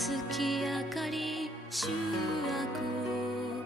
月明かり集約を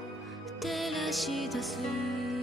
照らし出す。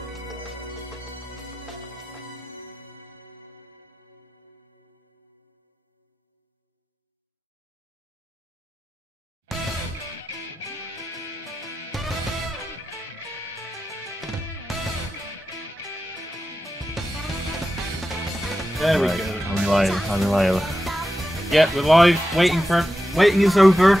There right. we go. I'm live. I'm live. Yeah, we're live. Waiting for waiting is over.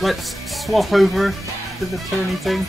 Let's swap over to the tourney thing.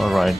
All right.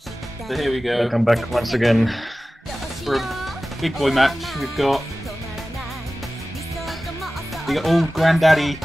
So here we go. Welcome back once again for a big boy match. We've got the old granddaddy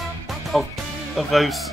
of of those.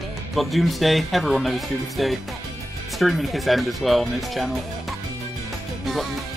We've got Doomsday. Everyone knows Doomsday. Streaming his end as well on his channel.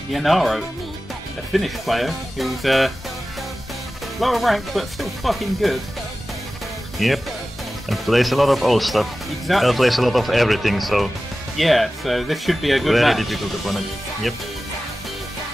Nyanaro, a Finnish player who's uh, lower ranked but still fucking good. Yep. And plays a lot of old stuff. Exactly. And plays a lot of everything, so Yeah, so this should be a good very match. difficult opponent. Yep.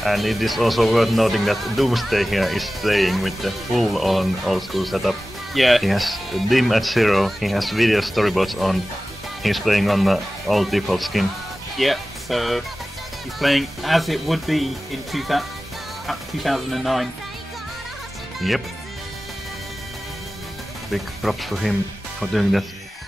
And it is also worth noting that Doomsday here is playing with the full-on old school setup. Yeah, He has dim at zero, he has video storyboards on, he's playing on the old default skin. yeah. So he's playing as it would be in 2000, uh, 2009. Yep. Big props for him for doing that.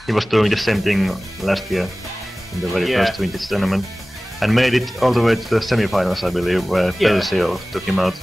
He was doing the same thing last year in the very Yeah. first vintage tournament. And made it all the way to the semifinals, I believe, where Yeah. Took him out.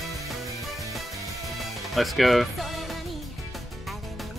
Let's go.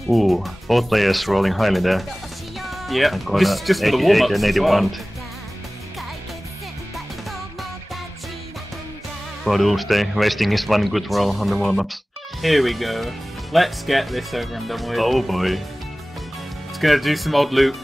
Ooh, both players rolling highly there. Yeah, is just for the warm-ups and as well. For Doomsday, wasting his one good roll on the warm-ups. Here we go. Let's get this over and done with. Oh boy. It's gonna do some odd loop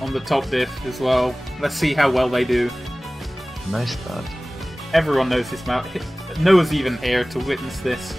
on the top diff as well. Let's see how well they do. Nice start. Everyone knows this map. No one's even here to witness this.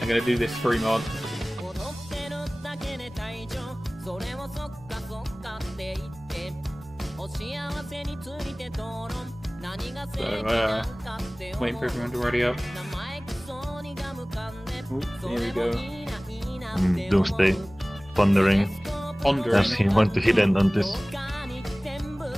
I'm gonna do this free mod. So, uh, waiting for everyone to already up. Ooh, here we go. Mm, doomsday. Pondering. Pondering. As he went to hit on this?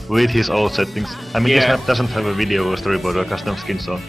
With his old settings. I mean, yeah. this map doesn't have a video or storyboard or custom skin, so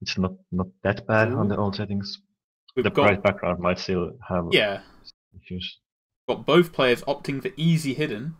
it's not, not that bad on the old settings. We've the got... bright background might still have yeah. issues. Got both players opting for easy hidden,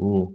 Ooh,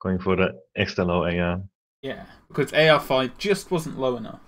going for the extra low AR. Yeah, because AR5 just wasn't low enough.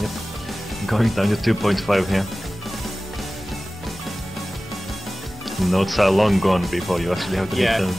Yep, going down to 2.5 here. Notes are long gone before you actually have to Yeah. them.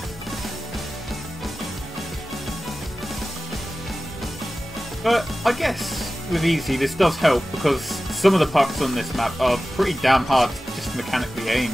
But I guess with easy, this does help because some of the pucks on this map are pretty damn hard to just mechanically aim.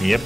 Yep.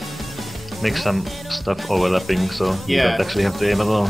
Make some stuff overlapping so you don't actually have to aim at all.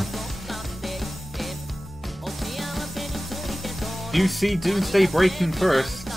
Do you see Doomsday breaking first?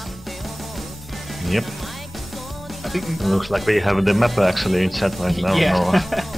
Yep. I think. Looks like we have the map actually in chat right now. yeah.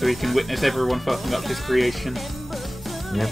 So we can witness everyone fucking up his creation. yep.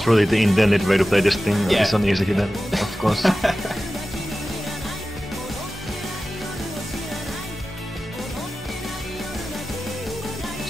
Truly the intended way to play this thing Yeah. is on easy hidden, of course.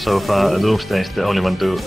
so far, Doomsday is the only one to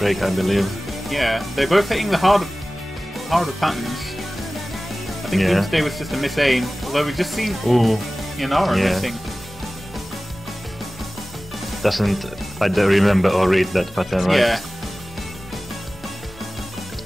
break, I believe. Yeah, they're both hitting the harder, harder patterns. I think Yeah. Doomsday was just a miss aim, although we've just seen Ooh, Nyanaro Yeah. missing. doesn't either remember or read that pattern right. Yeah,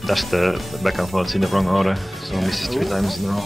That's the back and forth in the wrong order, so Yeah. misses three Ooh. times in a row.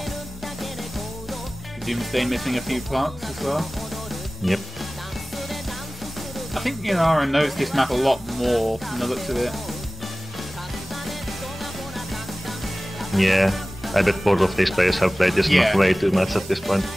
Doomsday missing a few parts as well. Yep. I think Nyanaro knows this map a lot more from the looks of it. Yeah, I bet both of these players have played this Yeah. map way too much at this point.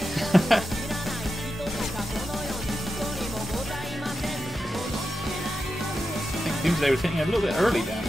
I think Doomsday was hitting a little bit early then.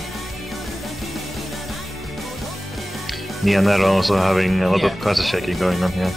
Nyanaro also having a lot Yeah. of cursor shaking going on here.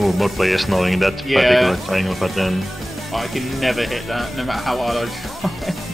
Ooh, both players knowing that Yeah. particular triangle pattern. I can never hit that, no matter how hard I try.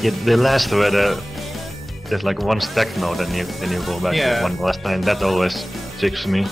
Yeah, the last where the, there's like one stack node and you then you go back Yeah. one last time. That always tricks me.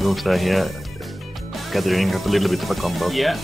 Doomsday here gathering up a little bit of a combo yeah.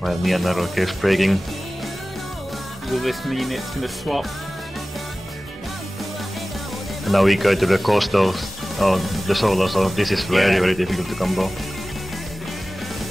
while Nyanaro keeps breaking. Will this mean it's gonna swap? And now we go to the coast of oh, the solo, so this is very Yeah. very difficult to combo.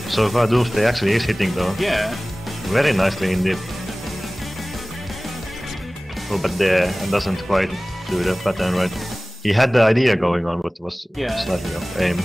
So far Doomsday actually is hitting though. Yeah. Very nicely indeed. Oh, but there, and doesn't quite do the pattern right. He had the idea going on, but was Yeah. slightly off aim.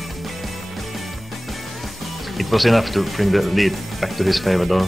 It was enough to bring the lead back to his favor though.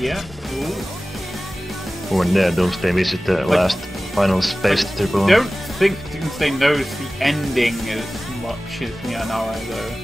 Yeah. Ooh. Over there, Doomsday visit the last final space I triple. don't think Doomsday knows the ending as much as Nyanaro though.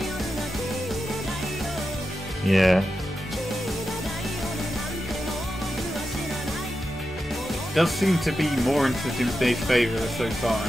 Yeah. It Does seem to be more into Doomsday's favour so far.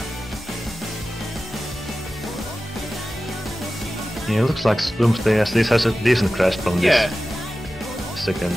Yeah, it looks like Doomsday at least has a decent grasp on Yeah. this second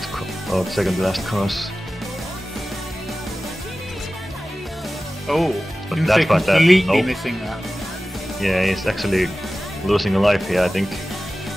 or second last course. Oh, But Doomsday that's what that- uh, completely nope. missing that. Yeah, he's actually losing a life here, I think.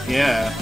Yeah.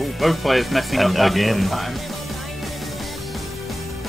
Oh, both players messing And up that again. time. I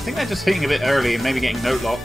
think they're just hitting a bit early and maybe getting note locked.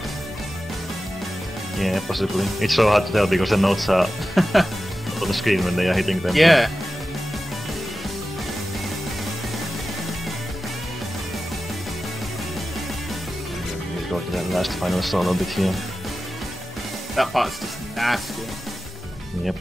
Yeah, possibly. It's so hard to tell because the notes are on the screen when they are hitting them. Yeah. Last final solo bit here. That part's just nasty. Yep.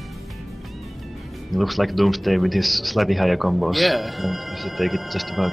It looks like Doomsday with his slightly higher combos. Yeah. Uh, should take it just about.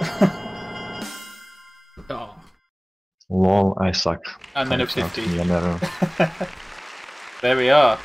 Oh. Lol, I suck. And then a Comes out 50. There we are.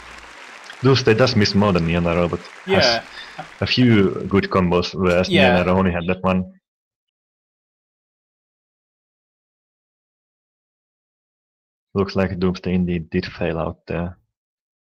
Doomsday does miss more than Nyanaro, but Yeah. has a few good combos, whereas Yeah. Nyanaro only had that one. Looks like Doomsday indeed did fail out there,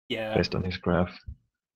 Yeah. based on his graph.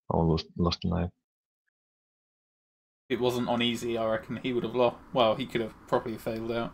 Almost lost a life. It wasn't on easy, I reckon he would have lost. Well, he could have probably failed out.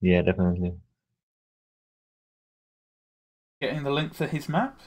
Yeah, definitely. Getting the length of his map?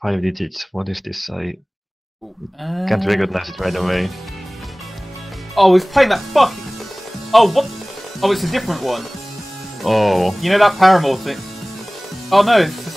Five digits. What is this? I Ooh. can't Uh, recognize it right away. Oh, he's playing that fucking. Oh, what? Oh, it's a different one. Oh, You know that Paramore thing? Oh no, it's just.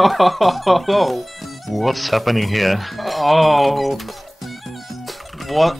Oh, what's happening here? oh. What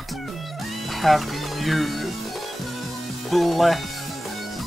have you blessed?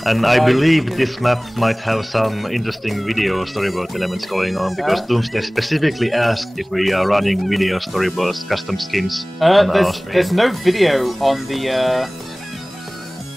And I believe this map might have some interesting video storyboard elements going on because Yeah. Doomsday specifically asked if we are running video storyboards, custom skins Uh, there's, there's no video on the uh,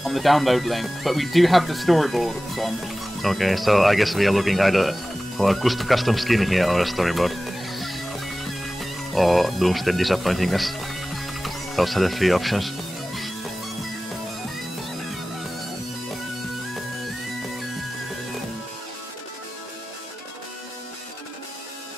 on the download link, but we do have the storyboard on. Okay, so I guess we are looking either for a cus- custom skin here or a storyboard. Or Doomsday disappointing us. Those are the three options.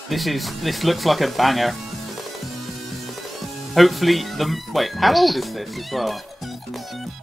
This is this looks like a banger. Hopefully the wait. How Yes. old is this as well?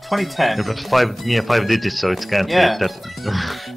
2010. It was five, yeah, five digits, so it can't Yeah. be that.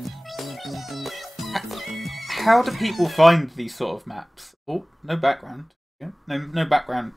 How do people find these sort of maps? Oh, no background. Yeah, No, no background.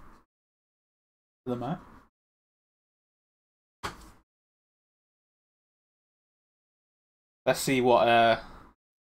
for The map. Let's see what. Uh,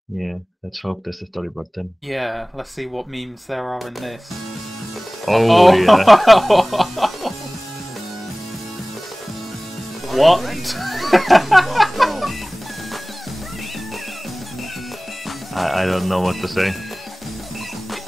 yeah, let's hope there's a storyboard then. yeah, let's see what memes there are in this. Oh, oh. yeah. what? I, I don't know what to say.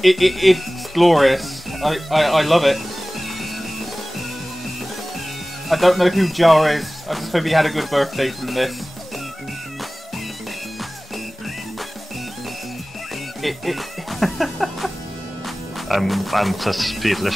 It, it, it's glorious. I, I, I love it. I don't know who Jar is. I just hope he had a good birthday from this. I'm I'm just speechless.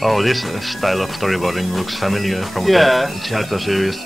oh, this uh, style of storyboarding looks familiar from Yeah. the Giotto series.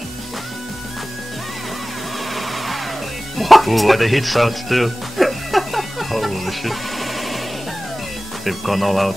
what? Ooh, what the hit sounds too. Holy shit. They've gone all out.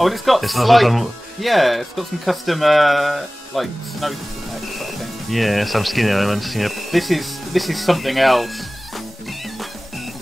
Oh, and it's got also slight, some, yeah, it's got some custom uh, like snow effects. I think yeah, some skin elements. Yep. This is this is something else.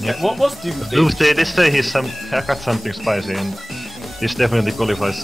Yep. What was Doomsday? Doomsday. This day he's some. I got something spicy, and this definitely qualifies.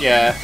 Yeah.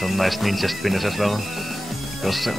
Some nice ninja spinners as well. Because uh,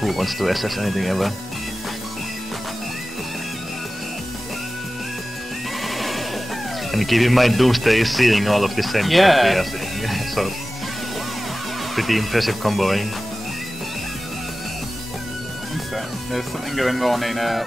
who wants to assess anything ever? And keep in mind, Doomsday is seeing all of the same Yeah. stuff we are seeing, yeah, so pretty impressive comboing. So, there's something going on in uh,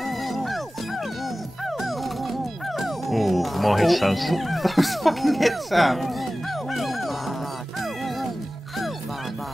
Ooh, more hit sounds. those fucking hit sounds.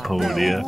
Oh dear.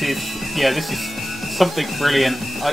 This is yeah, this is something brilliant. I,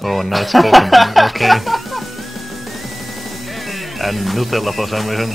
Oh, nice Pokemon, okay. And Nutella for some reason.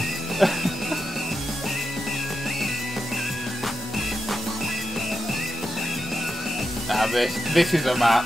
Now this this is a map.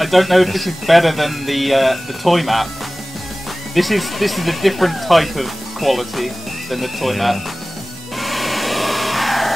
I don't know if this is better than the uh, the toy map. This is this is a different type of quality than the toy Yeah. map.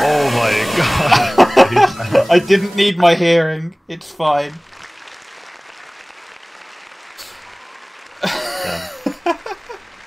Oh my god! I didn't need my hearing. It's fine.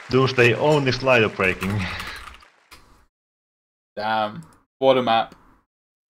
Doomsday only slider breaking. Damn. What a map.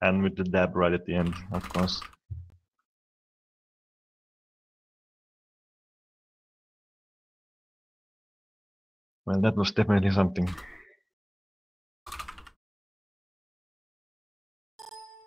And with the dab right at the end, of course. Well, that was definitely something.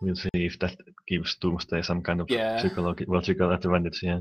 We'll see if that gives Doomsday some kind of Yeah. psychological advantage, yeah.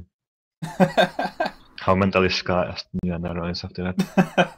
How mentally scarred Nero is after that.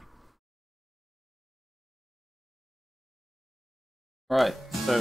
right, so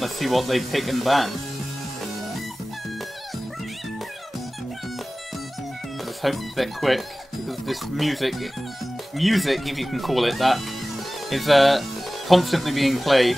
let's see what they pick and ban. Let's hope they're quick because this music, music, if you can call it that, is uh, constantly being played.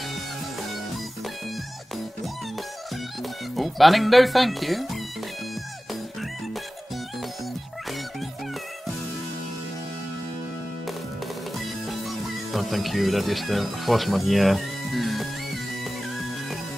Oh, banning? No, thank you. Oh, thank you. That is the force mod, yeah.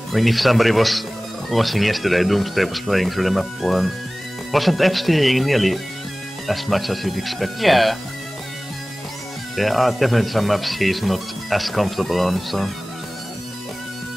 I mean, if somebody was watching yesterday, Doomsday was playing through the map and wasn't FCing nearly as much as you'd expect. so Yeah, There are definitely some maps he's not as comfortable on, so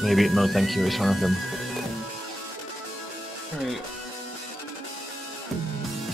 maybe no thank you is one of them. Right.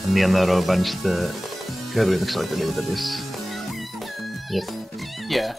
Nyanaro bans the Kerwin, so I believe that is. Yep. yeah.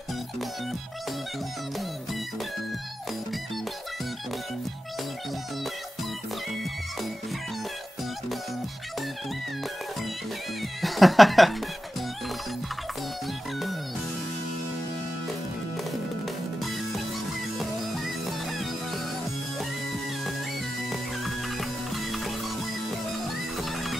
Oh,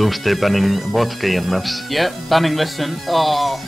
Doomsday banning vodka in maps. Yep, banning listen. Oh.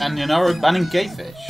And Nyanaro banning gayfish.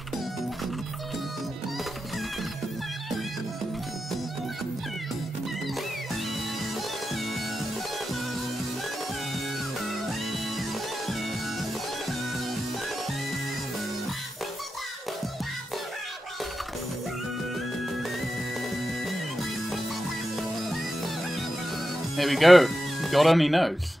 Only knows.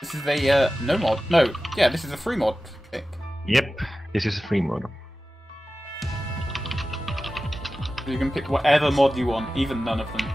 This is a uh, no mod. No, yeah, this is a free mod pick. Yep, this is a free mode. You can pick whatever mod you want, even none of them.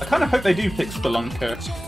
I kind of hope they do pick Spelunker.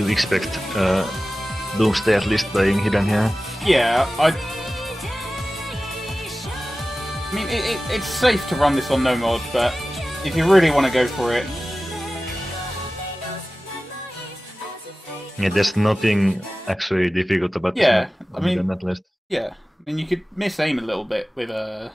Do expect uh, Doomsday at least playing hidden here. Yeah, I. I mean, it, it, it's safe to run this on no mod, but if you really want to go for it, Yeah, there's nothing actually difficult about this Yeah, I mean- at least. yeah. I mean, you could miss aim a little bit with uh,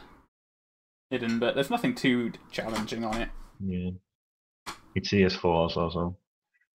hidden, but there's nothing too challenging on it. Yeah. It's CS4 also, so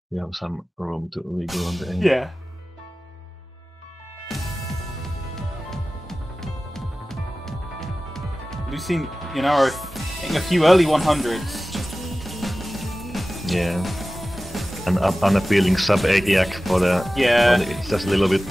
you have some room to wiggle on the end. Yeah. We've seen, you know, a few early 100s. Yeah. An unappealing sub 80 act for the. Yeah. for the- it's just a little bit.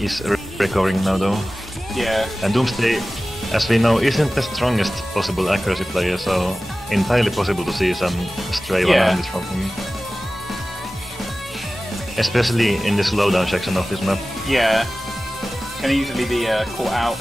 Is recovering now though. Yeah. And Doomsday, as we know, isn't the strongest possible accuracy player, so entirely possible to see some stray Yeah. 100s from him. Especially in the slowdown section of this map. Yeah. Can easily be uh, caught out.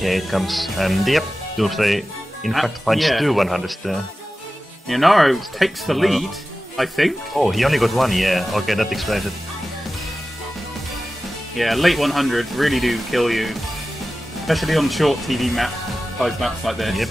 Yeah, it comes. And yep, Doomsday in Ah, fact finds yeah. two 100s there. Nyanaro takes the lead, I think. Oh, he only got one, yeah. Okay, that explains it. Yeah, late 100s really do kill you. Especially on short TV map, size maps like this. Yep.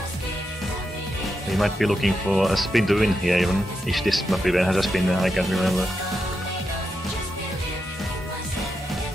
He might be looking for a spin to win here even. If this map even has a spin, I can't remember.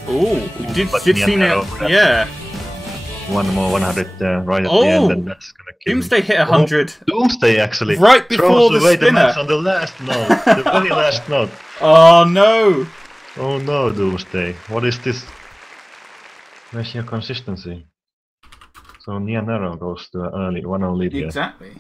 Ooh, did, did see perhaps. Yeah. One more 100 uh, right at Oh! the end, and that's gonna kill. Doomsday hit 100. Doomsday actually Right before the away the spinner. match on the last note, the very last note. Oh no! Oh no, Doomsday, what is this? Where's your consistency? So Nyanaro goes to early one on lead here. Exactly.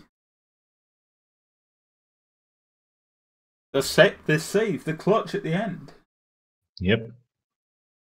The set, the save, the clutch at the end. Yep.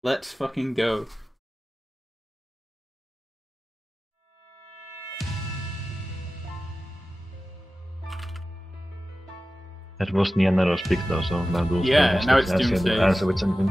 Let's fucking go. That was pick though, so now Doomsday Yeah, now it's answer, Doomsday's. answer with something.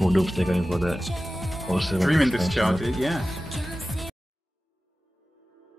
Oh, Doomsday going for the also Dreaming discharge it, yeah.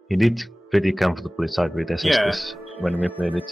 He did pretty comfortably side with SS Yeah. this when we played it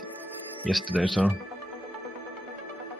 yesterday, so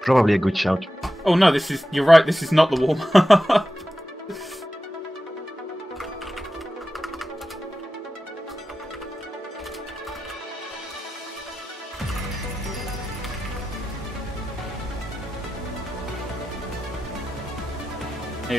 probably a good shout. Oh no, this is. You're right, this is not the warm up.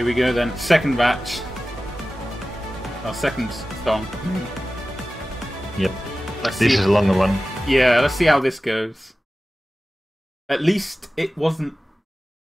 Here we go then. Second batch. Our second song. Yep. Let's This is a longer one. Yeah, let's see how this goes. At least it wasn't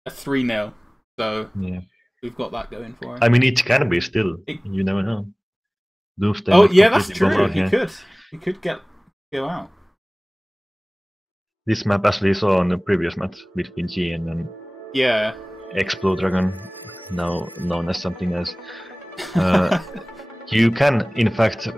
a 3 0, so Yeah. we've got that going for us. I mean, it can be still. It- You never know. Doomsday. oh, yeah, that's true. He could. He could get go out. This map, as we saw on the previous match between GN and then. Yeah. Explode Dragon, now known as something else, uh, you can, in fact,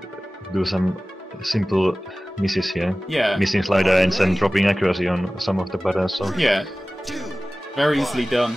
do some simple misses here. yeah. Missing slider ends and dropping accuracy on some of the battles, so Yeah. Very easily done.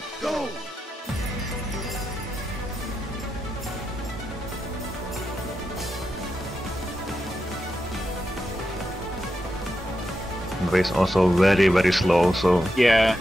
Race also very, very slow, so Yeah.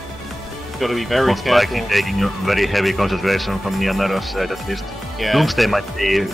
Got to be very most likely taking very heavy concentration from Nyanaro's side at least. Yeah. Doomsday might be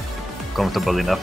comfortable enough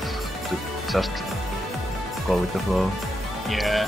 to just go with the flow. Yeah.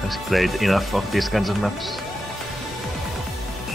Has played enough of these kinds of maps.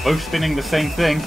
Both spinning the same thing.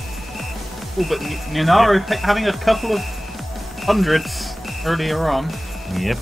Oh, but Nyanaro ha- having a couple of hundreds earlier on, Yep.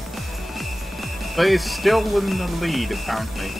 but is still in the lead apparently.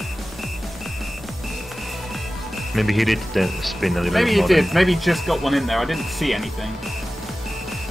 Maybe he did the spin a little Maybe he did. than- Maybe he just got one in there. I didn't see anything.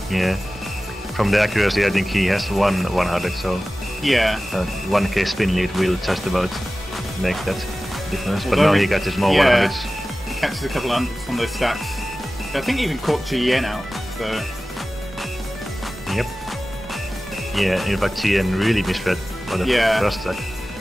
Yeah. From the accuracy, I think he has one 100, so Yeah. uh, 1k spin lead will just about make that difference. But now we- he got his more yeah. 100s. Catches a couple of hundreds on those stacks. I think he even caught GN out. So Yep. Yeah, in fact, GN really misread on the Yeah. first stack.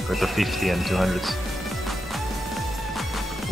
Got the 50 and 200s.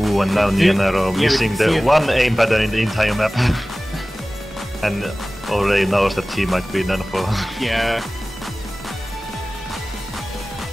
Ooh, and now Yeah, Nyanaro yeah, missing the it. one aim pattern in the entire map. and already knows that he might be done for. Yeah.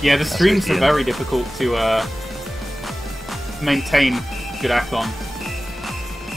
Yeah, the streams are very difficult to uh, maintain good Akon.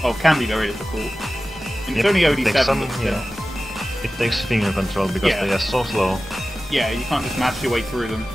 Oh, can be very difficult. And it's Yep, only it OD7, some- yeah. It takes finger control because Yeah. they are so slow. Yeah, you can't just match your way through them.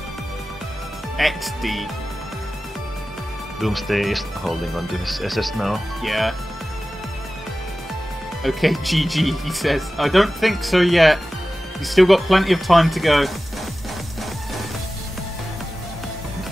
XD. Doomsday is holding on to his SS now. Yeah. Okay, GG, he says. I don't think so yet. You've still got plenty of time to go.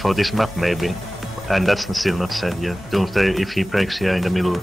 For this map maybe. And that's still not said yet. Doomsday, if he breaks here in the middle,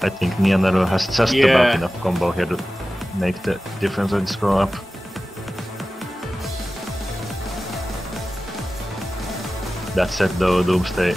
I think Nyanaro has just Yeah. about enough combo here to make the difference and scroll up. That said though, Doomsday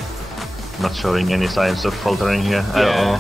not showing any signs of faltering here at all.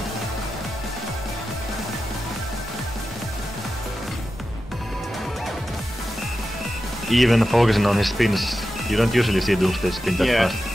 Even focusing on his spins, you don't usually see Doomsday spin that Yeah. fast.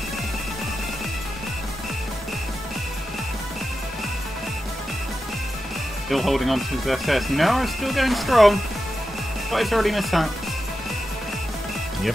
Still holding on to his SS. No, it's still going strong. But it's already missed out. Yep.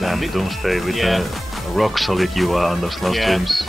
Damn, damn it. Doomsday with Yeah. a rock solid you are on those slow Yeah. streams.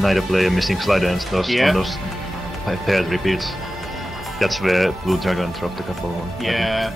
Neither player missing slider and those Yeah. on those paired repeats. That's where Blue Dragon dropped a couple on. I think. Yeah.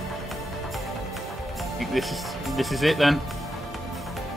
I think this is this is it then.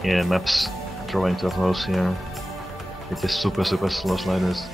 Yeah, maps drawing to a close here. With the super super slow sliders.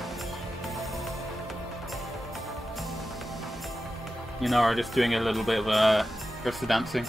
Nyanaro just doing a little bit of uh, just the dancing.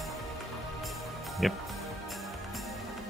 Yep.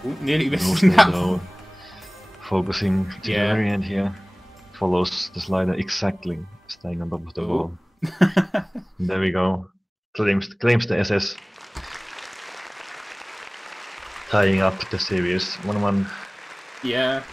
Ooh, nearly missing that. though, focusing to Yeah. the very end here. Follows the slider exactly, staying on top of the Ooh. ball. There we go. Claims claims the SS. Tying up the series. 1-1. yeah.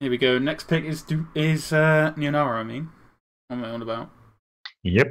Here we go. Next pick is is uh. I mean, what am I on about? Yep.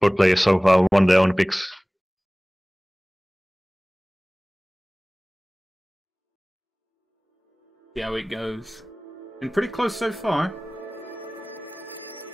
Both players so far won their own picks. See how it goes. Been pretty close so far.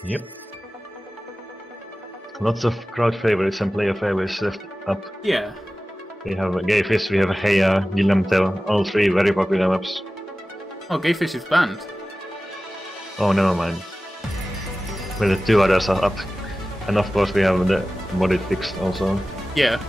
Yep. Lots of crowd favorites and player favorites left up. Yeah. We have Gayfish, we have Heya, Gillemtel, all three very popular maps. Oh, Gayfish is banned. Oh, never mind. Well, the two others are up. And of course we have the modded fixed also. Yeah.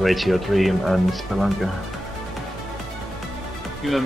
Ratio Dream and let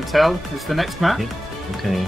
tell. Is the next map. Yeah. Okay.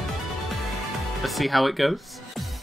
Let's see how it goes.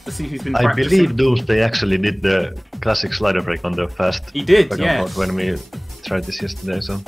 Let's see who's been I practicing. believe Doomsday actually did the classic slider break on the fast He did, yes. when we tried this yesterday, so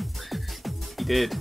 He did.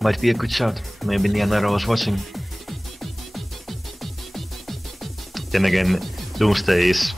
might be a good shot. Maybe Nyanaro was watching. Then again, Doomsday is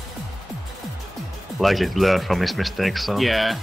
likely to learn from his mistakes, so Yeah.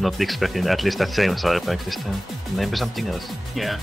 not expecting at least that same side break this time. Maybe something else. Yeah.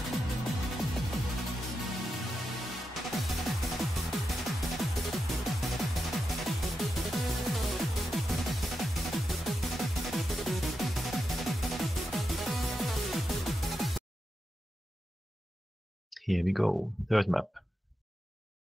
Here we go. Third map.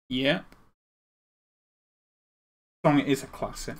Yeah. Song is a classic.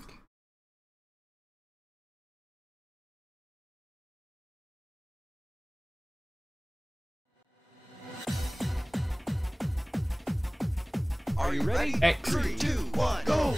Are you ready? X. Three, two, one, go!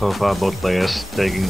So far, both players taking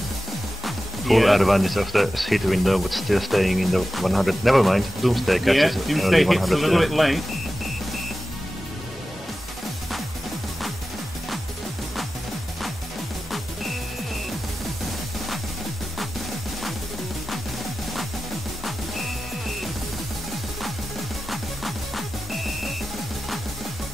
full Yeah. advantage of the hit window, but still staying in the 100. Never mind, Doomsday catches Yeah, Doomsday hits a little bit late.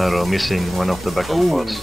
Nyanaro missing one of the backup Ooh. pods.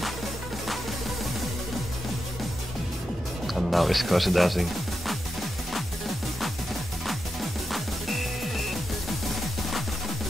And now Iskashi dancing.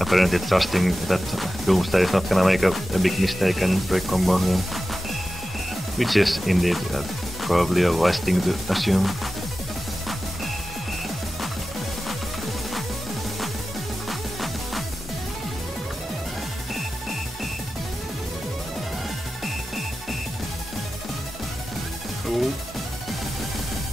Apparently trusting that Doomsday is not gonna make a, a big mistake and break combo here. Which is indeed uh, probably a wise thing to assume.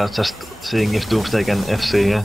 Are just seeing if Doomsday can FC. Yeah?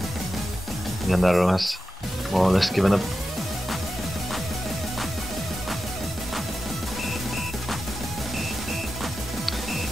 Nyanaro has more or less given up.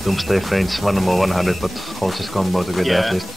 Doomsday feints one more 100 but holds his combo together Yeah. at least.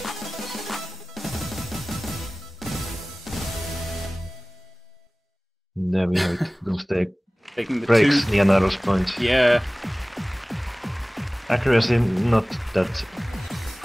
There we have it. Doomsday Taking the breaks two. Nyanaro's point. Yeah. Accuracy not that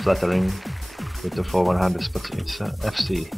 flattering with the 4 100s, but it's uh, FC.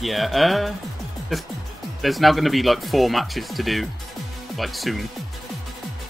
Yeah. Uh, there's, there's now going to be like four matches to do, like soon.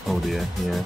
Oh dear, yeah.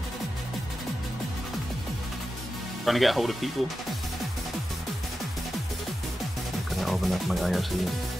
Trying to get a hold of people. I'm gonna open up my IRC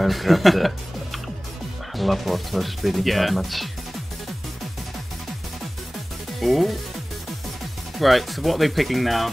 I think I'll grab the Laporte versus Beating Yeah. Heart match. Ooh. Right. So what are they picking now?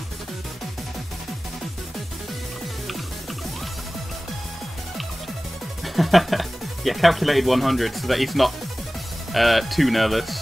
yeah, calculated 100, so that he's not uh, too nervous.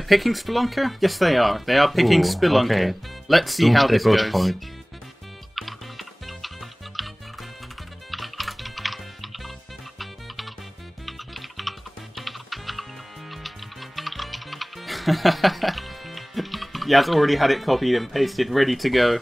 They picking Spelunker? Yes, they are. They are picking Ooh, Spelunker. okay. Let's see how Doomsday this goes it. Yaz already had it copied and pasted, ready to go.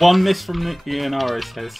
One miss from the Ionara says.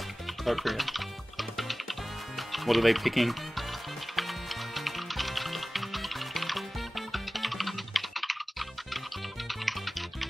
What are they picking?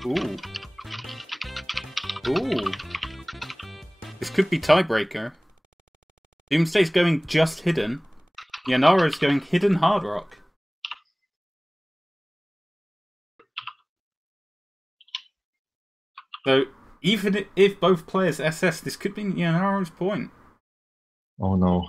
Ooh. Ooh. This could be tiebreaker. Doomsday's going just hidden. Nyanaro's going hidden hard rock. So even if both players SS, this could be Nyanaro's point. Oh no.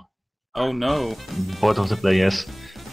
Oh no. Both of the players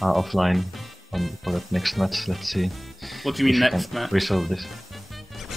are offline on, for that next match. Let's see. What do you mean next match? Resolve this.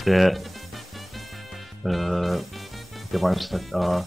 The uh, the ones that are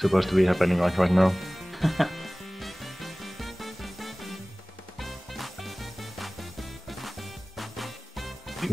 supposed to be happening like right now.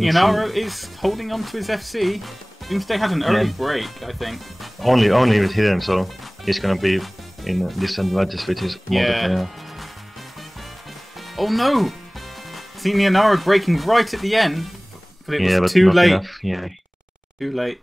Nyanaro is holding on to his FC. Doomsday had an early Yeah. break, I think. Only only with hidden, so he's gonna be in disadvantage with his Yeah. multiplayer. Oh no! See Nyanaro breaking right at the end, but it was but too late. enough. Yeah. Too late.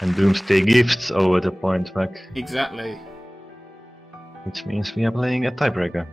And Doomsday gifts over the point back, Exactly. which means we are playing a tiebreaker.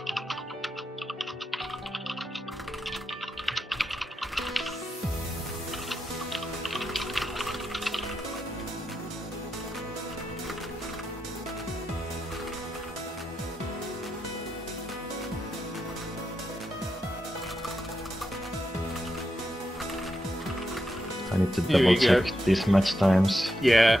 I need to double we go. check these match times. Yeah.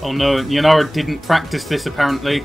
Oh no, Nyanaro didn't practice this apparently.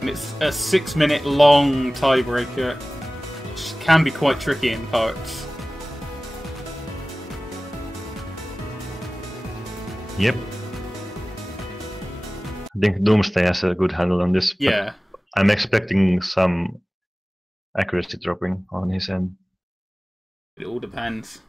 And it's a six minute long tiebreaker. Which can be quite tricky in parts. Yep. I think Doomsday has a good handle on this. Yeah. I'm expecting some accuracy dropping on his end. It all depends.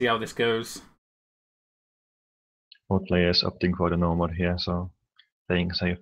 See how this goes. Both players opting for the no more here, so playing safe.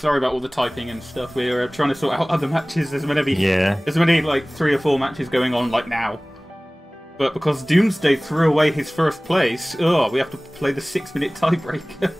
Sorry about all the typing and stuff. We're uh, trying to sort out other matches. There's many, Yeah, there's many like three or four matches going on like now. But because Doomsday threw away his first place, oh, we have to play the six-minute tiebreaker.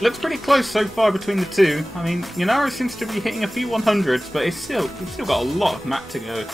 Looks pretty close so far between the two. I mean, Nyanaro seems to be hitting a few 100s, but it's still, it's still got a lot of mat to go.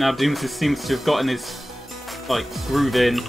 Now Doomsday seems to have gotten his like groove in,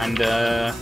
and uh,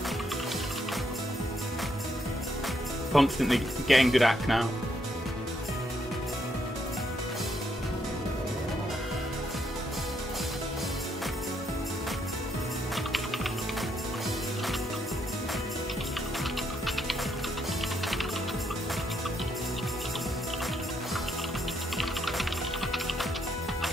constantly getting good act now.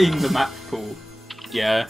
The map pool. Yeah.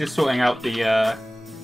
Just sorting out the uh,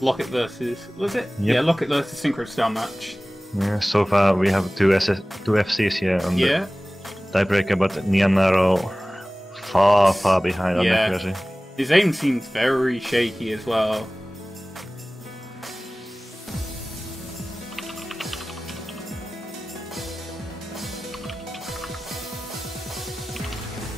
Locket versus was it? Yep. Yeah, Locket versus Synchro Star match. yeah. So far we have two SS, two FCs here on Yeah, the tiebreaker, but Nyanaro far, far behind on Yeah. accuracy. his aim seems very shaky as well.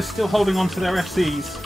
Still holding on to their FCs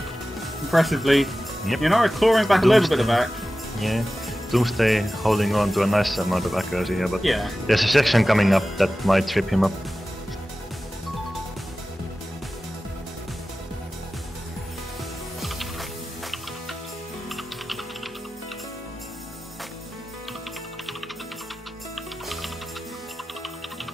impressively. Yep. Nyanaro clawing back a little bit of back. Yeah. Doomsday holding on to a nice amount of accuracy here, but Yeah. there's a section coming up that might trip him up.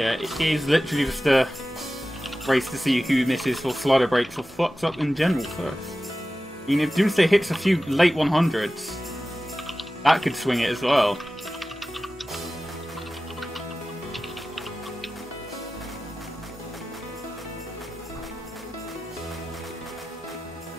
Yeah, it is literally just a race to see who misses or slider breaks or fucks up in general first. I mean, if Doomsday hits a few late 100s, that could swing it as well.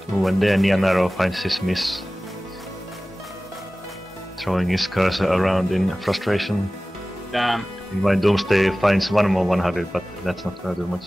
When there Nyanaro finds his miss. Throwing his cursor around in frustration. Damn. Meanwhile Doomsday finds one more 100, but that's not gonna do much.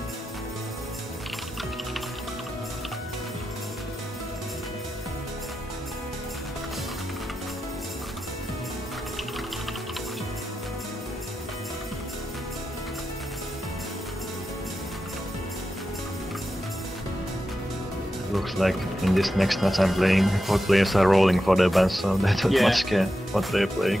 In this next match I'm playing, both players are rolling for their bands, so they don't Yeah. much care what they're playing.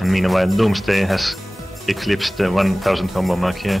And meanwhile, Doomsday has eclipsed the 1000 combo mark here.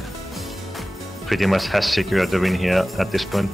Pretty much has secured the win here at this point.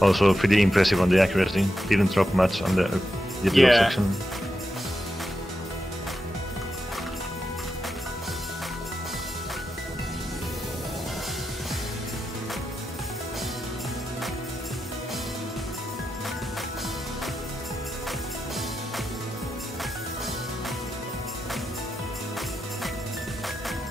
Also pretty impressive on the accuracy. Didn't drop much on the GPU Yeah. section.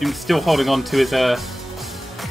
Still holding on to his uh,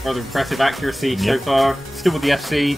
rather impressive accuracy so far. Still with the FC.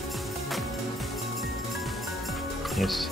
Yes.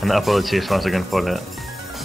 And apologies once again for the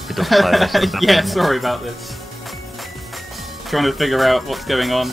bit of silence. that yeah, sorry about this. Trying to figure out what's going on.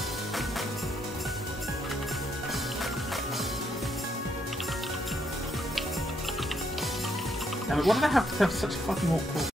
Damn it, why do they have to have such fucking awkward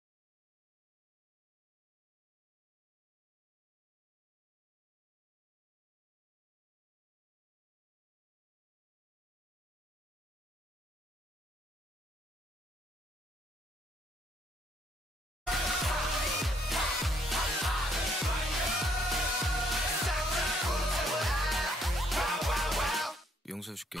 용서해줄게.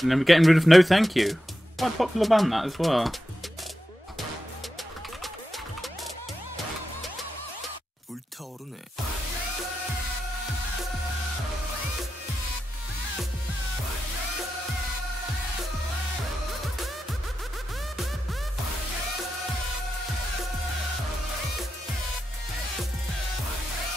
And then we're getting rid of No Thank You. Quite a popular band, that as well.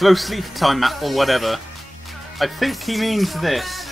slow sleep time map or whatever. I think he means this.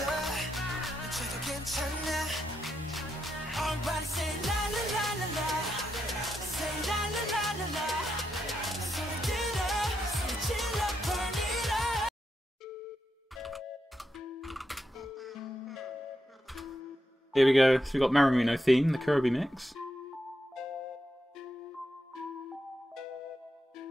Here we go. So we got Marimino theme, the Kirby mix.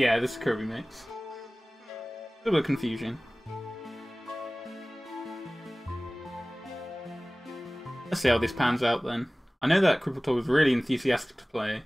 Yeah, this is Kirby mix. A little bit of confusion. Let's see how this pans out then. I know that Cripple was really enthusiastic to play.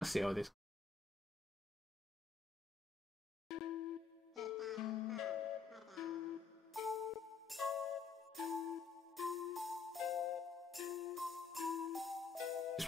Let's see how this.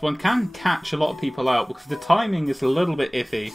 One can catch a lot of people out because the timing is a little bit iffy.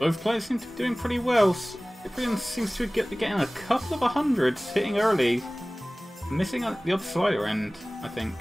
Both players seem to be doing pretty well. Everyone seems to be getting a couple of a hundreds hitting early. Missing the odd slider end, I think.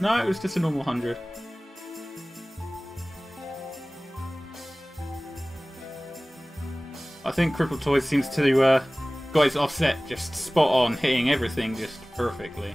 No, it was just a normal hundred. I think Crippled Toys seems to uh, got his offset just spot on, hitting everything just perfectly.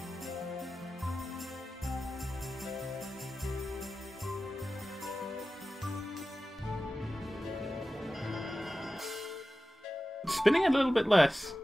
Spinning a little bit less.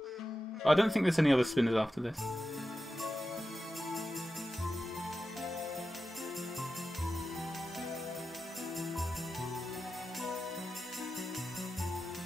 I don't think there's any other spinners after this.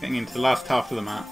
Getting into the last half of the match.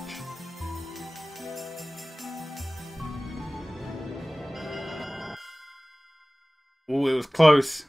Oh, it was close.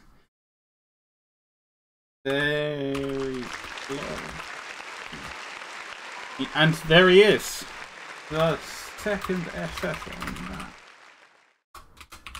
Very close. And there he is. The second that.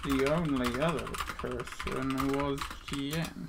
The only other person was GN.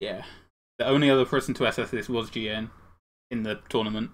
Yeah. The only other person to SS this was GN in the tournament.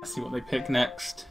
Let's see what they pick next.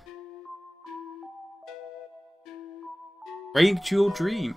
Rage Your Dream.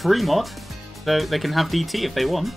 Free mod, so they can have DT if they want.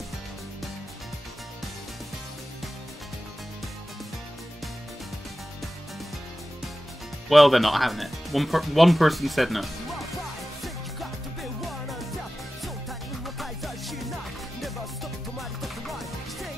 Well, they're not having it. One per one person said no.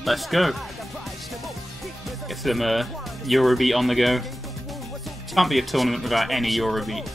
Let's go. Get some uh, Eurobeat on the go. Can't be a tournament without any Eurobeat.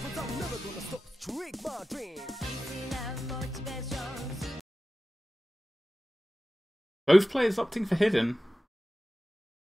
Both players opting for hidden.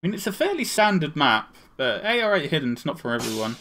I mean, it's a fairly standard map, but AR8 hidden Hidden's not for everyone.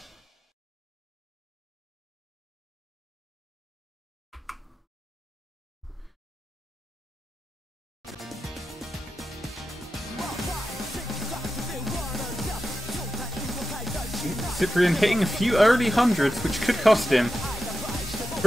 Cyprian hitting a few early hundreds, which could cost him.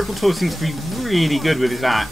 Triple Toy seems to be really good with his acc.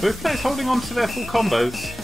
Both players holding on to their full combos.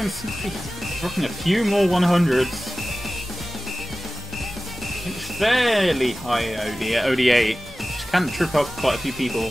Difference dropping a few more 100s. It's fairly high OD, OD8, which can trip up quite a few people.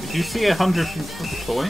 Did you see a 100 from Toy?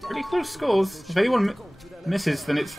Pretty close scores. If anyone mi- misses, then it's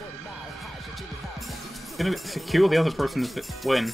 gonna secure the other person's win.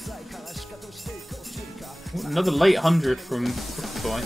Another late 100 from Toy.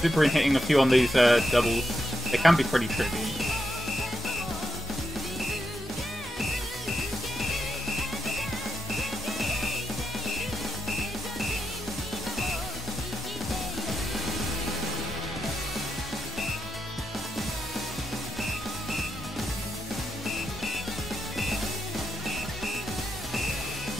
Super in hitting a few on these uh, doubles. They can be pretty tricky.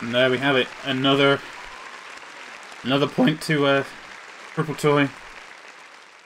And there we have it. Another another point to uh, Triple Toy.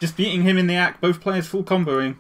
Just beating him in the acc, both players full comboing.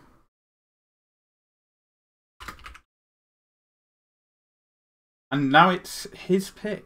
And now it's his pick.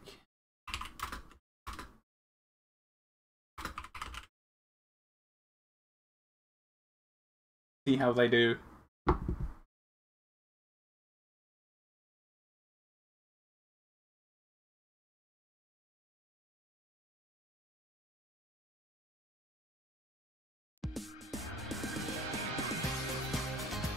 See how they do.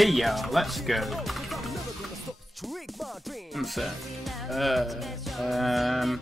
Hey y'all, let's go. One sec. Uh, um,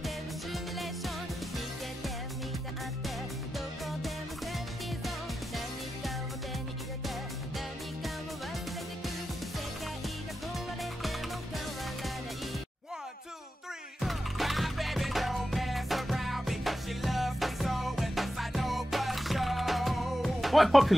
One, two, three.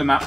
My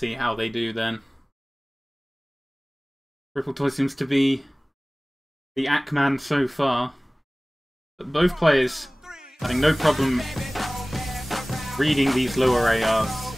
see how they do then. Triple Toy seems to be the Ackman so far. But both players having no problem reading these lower ARs.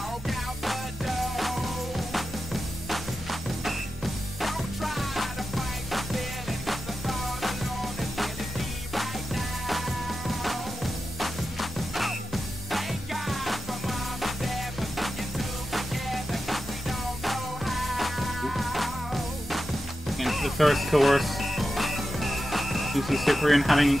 You see Cyprian having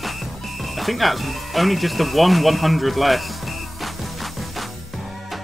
I think that's only just the one 100 less.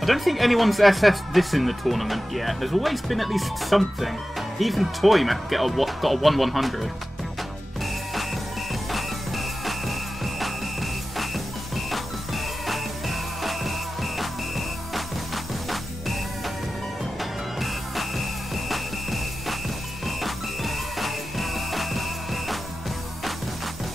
I don't think anyone's SS'd this in the tournament yet. There's always been at least something. Even Toy got a 1 100.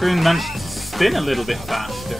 Cyprian managed to spin a little bit faster.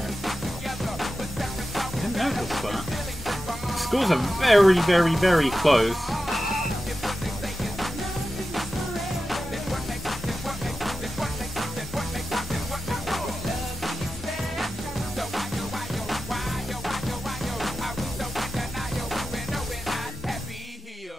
Didn't notice that. Scores are very, very, very close.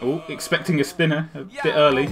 Oh, expecting a spinner a bit early.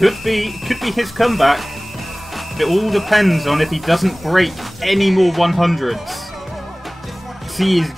Could be could be his comeback. It all depends on if he doesn't break any more 100s. He is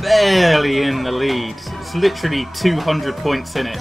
barely in the lead. It's literally 200 points in it.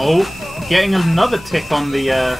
Oh, getting another tick on the uh,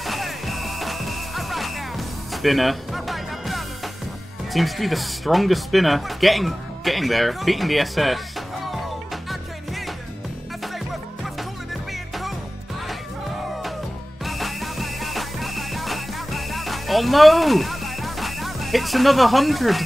spinner. Seems to be the strongest spinner. Getting getting there, beating the SS. Oh no! It's another hundred!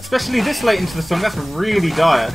Especially this late into the song, that's really dire.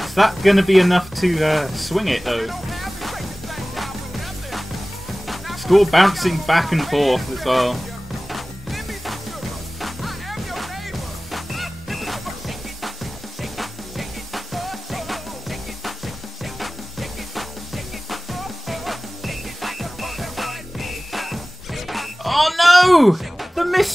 Is that gonna be enough to uh, swing it though? Score bouncing back and forth as well.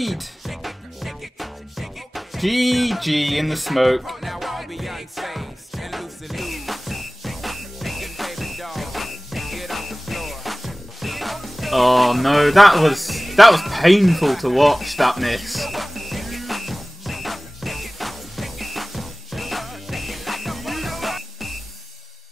Misread! GG in the smoke. Oh no, that was that was painful to watch. That miss.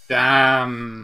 Damn.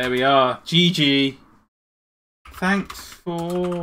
There we are. GG. Thanks for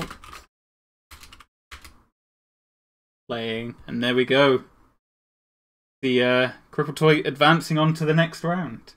playing. And there we go. The uh, Triple Toy advancing on to the next round.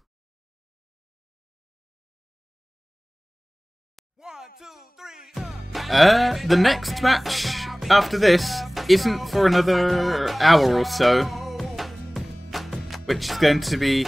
One, two, three, uh. The next match after this isn't for another hour or so, which is going to be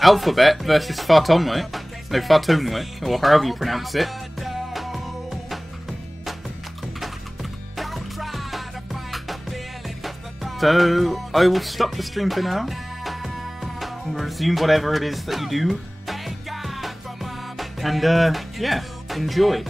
Alphabet versus Fartonwick. No, Fartonwick, or however you pronounce it. So I will stop the stream for now and resume whatever it is that you do. And uh, yeah, enjoy.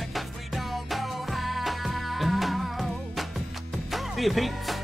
See you, peeps.